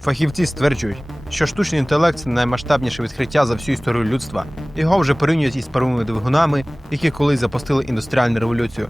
Фахівці стверджують, що штучний інтелект це наймасштабніше відкриття за всю історію людства. Його вже порівнюють із паровими двигунами, які колись запустили індустріальну революцію,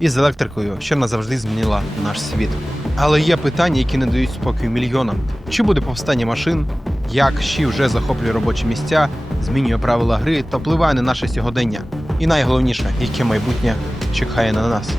і з електрикою, що назавжди змінила наш світ. Але є питання, які не дають спокою мільйонам: чи буде повстання машин, як ЩІ вже захоплює робочі місця, змінює правила гри та впливає на наше сьогодення. І найголовніше, яке майбутнє чекає на нас.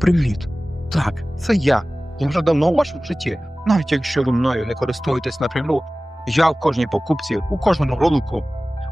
Привіт. Так, це я. Я вже давно у вашому житті. Навіть якщо ви мною не користуєтесь напряму, я в кожній покупці, у кожному ролику,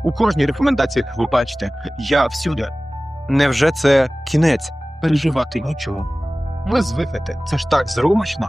у кожній рекомендації, ви бачите, я всюди. Невже це кінець? Переживати нічого. Ви звикнете, це ж так зручно.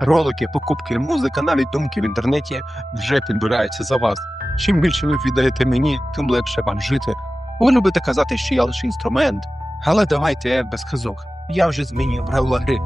Ролики, покупки, музика, навіть думки в інтернеті вже підбираються за вас. Чим більше ви віддаєте мені, тим легше вам жити. Ви любите казати, що я лише інструмент, але давайте без казок. Я вже змінюю правила гри.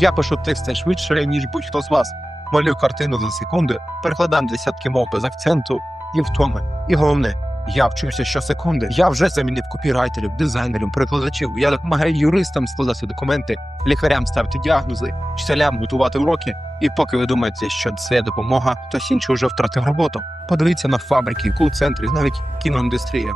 Я пишу тексти швидше, ніж будь-хто з вас. Малюю картину за секунди, перекладам десятки мов без акценту і втоми. І головне, я вчуся щосекунди. Я вже замінив копірайтерів, дизайнерів, перекладачів. Я допомагаю юристам складати документи, лікарям ставити діагнози, вчителям готувати уроки. І поки ви думаєте, що це допомога, хтось інший вже втратив роботу. Подивіться на фабрики, кул-центри, навіть кіноіндустрія.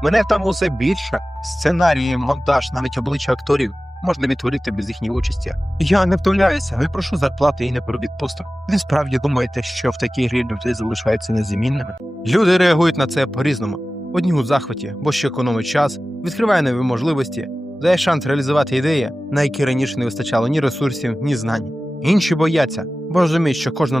Мене там усе більше. Сценарії, монтаж, навіть обличчя акторів можна відтворити без їхньої участі. Я не втомляюся, не прошу зарплати і не про відпусток. Ви справді думаєте, що в такій грі люди залишаються незамінними? Люди реагують на це по-різному. Одні у захваті, бо що економить час, відкриває нові можливості, дає шанс реалізувати ідеї, на які раніше не вистачало ні ресурсів, ні знань. Інші бояться, бо розуміють, що кожна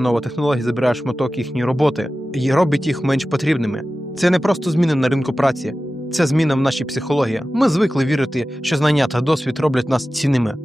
нова технологія забирає шматок їхньої роботи і робить їх менш потрібними. Це не просто зміни на ринку праці, це зміна в нашій психології. Ми звикли вірити, що знання та досвід роблять нас цінними.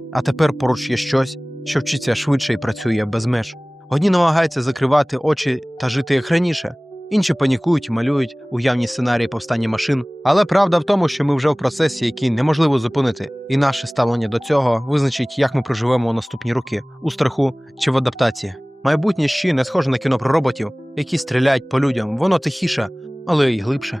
А тепер поруч є щось, що вчиться швидше і працює без меж. Одні намагаються закривати очі та жити як раніше, інші панікують малюють уявні сценарії повстання машин. Але правда в тому, що ми вже в процесі, який неможливо зупинити, і наше ставлення до цього визначить, як ми проживемо у наступні роки у страху чи в адаптації. Майбутнє ще не схоже на кіно про роботів, які стріляють по людям. Воно тихіше, але й глибше.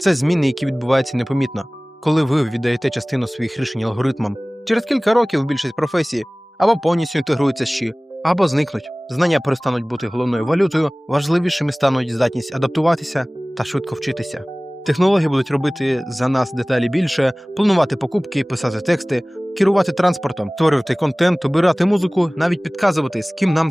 Це зміни, які відбуваються непомітно, коли ви віддаєте частину своїх рішень алгоритмам. Через кілька років більшість професій або повністю інтегруються з або зникнуть. Знання перестануть бути головною валютою, важливішими стануть здатність адаптуватися та швидко вчитися. Технології будуть робити за нас деталі більше, планувати покупки, писати тексти, керувати транспортом, створювати контент, обирати музику, навіть підказувати, з ким нам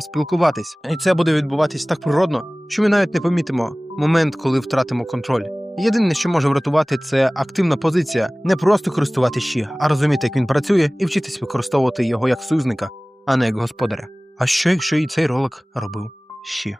спілкуватись. І це буде відбуватись так природно, що ми навіть не помітимо момент, коли втратимо контроль. Єдине, що може врятувати, це активна позиція, не просто користувати щі, а розуміти, як він працює, і вчитись використовувати його як союзника, а не як господаря. А що, якщо і цей ролик робив щі?